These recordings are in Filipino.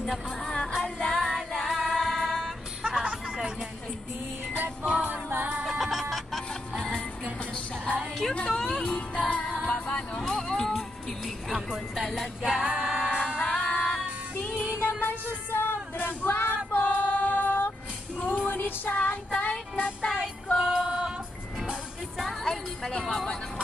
na maaalala Ang kanyang at forma At kanya siya ay Cute, oh! nakita Baba, no? Oo. Ako talaga Di naman siya sobrang gwapo Ngunit siya ang type na type ko Pagkasama Ay, mali Baba ng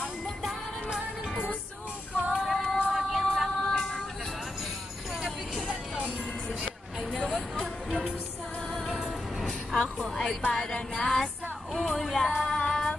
Ako ay para nasa ulap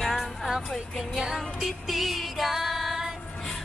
Nang ako'y kanyang titigan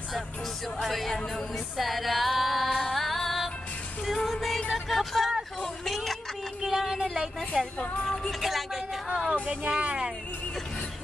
Sa puso ay anong sarap Tunay na kapag umibig Kailangan ng light ng cellphone Kailangan ganyan. Oo, ganyan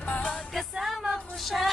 Pagkasama ko siya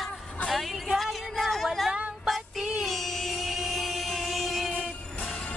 Ay ligaya na walang patid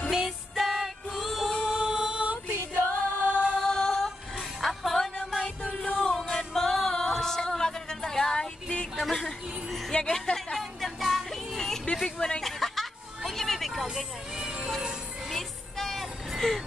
Mr. ganyan. Mr.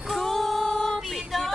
Cupido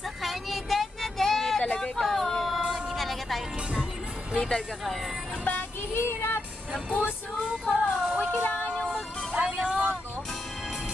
Sa kanya dead na dead Hindi talaga ako kaya. Hindi talaga tayo kita Little ka kaya. Ang paghihirap ng puso ko Uy, kailangan yung mag... Ano?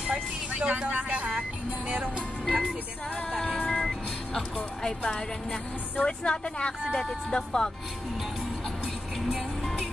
Parsi, slow down ka ha. Merong accident ata eh. Ako ay parang na... No, it's not an accident. It's the fog.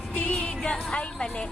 Tiga ay mali.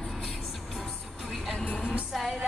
Anong sarap?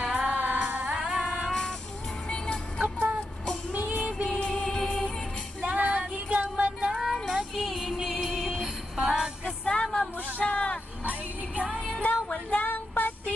Kapag umibig. Lagi kang mananaginip. Pagkasama mo siya Ay ligaya na walang patid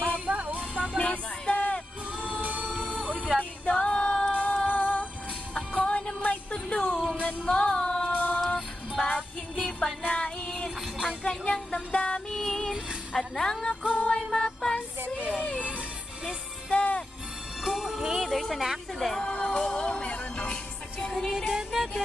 Ano. Mister Uy, grabe. Ako na may tulungan mo. Ba't hindi panain Ang kanyang damdamin At nang ako ay mapansin Mister Kung hey, there's an accident Oo, meron no.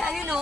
Ayun o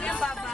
Yung baba.